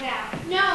now. No.